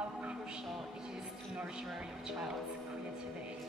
how crucial it is to nurture your child's creativity.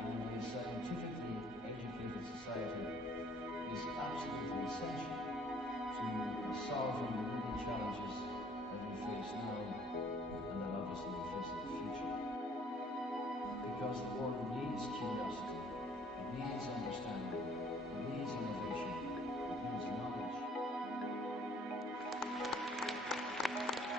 And a scientifically educated society is absolutely essential to solving the many challenges that we face now and that obviously we face in the future. Because the world needs curiosity.